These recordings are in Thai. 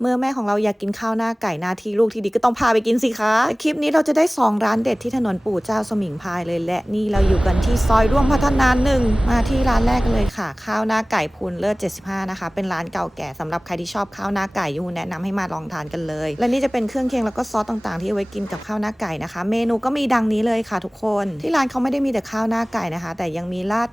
เมื่อแม่ของเราอยากกินข้าวหน้าไก่หน้าที่ลูกที่ดีก็ต้องพาไปกินสิคะคลิปนี้เราจะได้ 2 ร้านเด็ดที่ถนนปู่เจ้าสมิงพายเลยและนี่เราอยู่กันที่ซอยร่วมพัฒนาหนึ่งมาที่ร้านแรกกันเลยค่ะ ข้าวหน้าไก่พูนเลิศ75 นะคะ เป็นร้านเก่าแก่สำหรับใครที่ชอบข้าวหน้าไก่ยูแนะนำให้มาลองทานกันเลย และนี่จะเป็นเครื่องเคียงแล้วก็ซอสต่างๆ ที่เอาไว้กินกับข้าวหน้าไก่นะคะ เมนูก็มีดังนี้เลยค่ะทุกคนที่ร้านเขาไม่ได้มีแต่ข้าวหน้าไก่นะคะ แต่ยังมีราด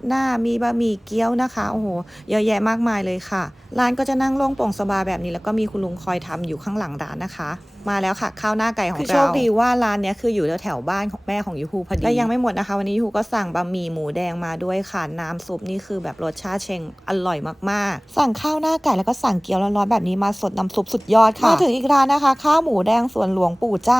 หน้ามีบะหมี่เกี๊ยวนะคะโอ้โหเยอะแยะมากมายเลยค่ะ ร้านก็จะนั่งโล่งโปร่งสบายแบบนี้แล้วก็มีคุณลุงคอยทำอยู่ข้างหลังร้านนะคะ มาแล้วค่ะข้าวหน้าไก่ของเราคือโชคดีว่าร้านเนี้ยคืออยู่แถวๆบ้านของแม่ของยูฮูพอดีและยังไม่หมดนะคะ วันนี้ยูฮูก็สั่งบะหมี่หมูแดงมาด้วยค่ะน้ำซุปนี่คือแบบรสชาติเชงอร่อยมากๆ สั่งข้าวหน้าไก่แล้วก็สั่งเกี๊ยวร้อนๆแบบนี้มาสดน้ำซุปสุดยอดค่ะมาถึงอีกร้านนะคะ ข้าวหมูแดงสวนหลวงปู่เจ้า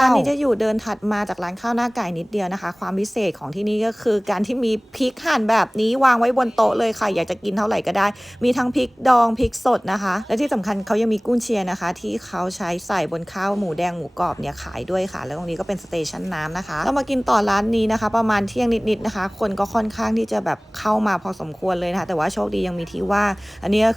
ร้านนี้จะอยู่เดินถัดมาจากร้านข้าวหน้าไก่นิดเดียวนะคะ ความพิเศษของที่นี่ก็คือการที่มีพริกหั่นแบบนี้วางไว้บนโต๊ะเลยค่ะ อยากจะกินเท่าไหร่ก็ได้ มีทั้งพริกดองพริกสดนะคะ และที่สำคัญเขายังมีกุ้นเชียนะคะ ที่เขาใช้ใส่บนข้าวหมูแดงหมูกรอบเนี่ยขายด้วยค่ะ แล้วตรงนี้ก็เป็นสเตชันน้ำนะคะเรามากินต่อร้านนี้นะคะ ประมาณเที่ยงนิดๆนะคะ คนก็ค่อนข้างที่จะแบบเข้ามาพอสมควรเลยนะคะ แต่ว่าโชคดียังมีที่ว่า อันนี้ก็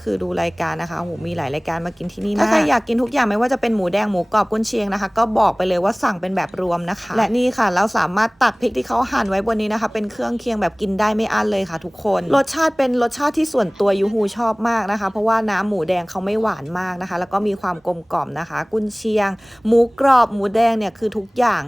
คือดูรายการนะคะโอ้โหมีหลายรายการมากินที่นี่ถ้าใครอยากกินทุกอย่างไม่ว่าจะเป็นหมูแดงหมูกรอบกุ้นเชียงนะคะ ก็บอกไปเลยว่าสั่งเป็นแบบรวมนะคะ และนี่ค่ะ เราสามารถตักพริกที่เขาหั่นไว้บนนี้นะคะ เป็นเครื่องเคียงแบบกินได้ไม่อั้นเลยค่ะ ทุกคน รสชาติเป็นรสชาติที่ส่วนตัวยูฮูชอบมากนะคะ เพราะว่าน้ำหมูแดงเขาไม่หวานมากนะคะ แล้วก็มีความกลมกล่อมนะคะ กุนเชียง หมูกรอบหมูแดงเนี่ยคือทุกอย่าง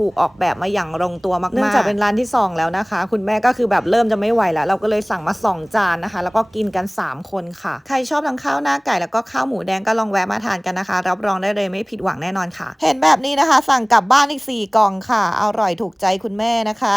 ถูกออกแบบมาอย่างลงตัวมากๆเนื่องจากเป็นร้านที่ 2 แล้วนะคะ คุณแม่ก็คือแบบเริ่มจะไม่ไหวแล้ว เราก็เลยสั่งมา 2 จานนะคะ แล้วก็กินกัน 3 คนค่ะ ใครชอบทั้งข้าวหน้าไก่แล้วก็ข้าวหมูแดงก็ลองแวะมาทานกันนะคะ รับรองได้เลยไม่ผิดหวังแน่นอนค่ะ เห็นแบบนี้นะคะ สั่งกลับบ้านอีก 4 กล่องค่ะ อร่อยถูกใจคุณแม่นะคะ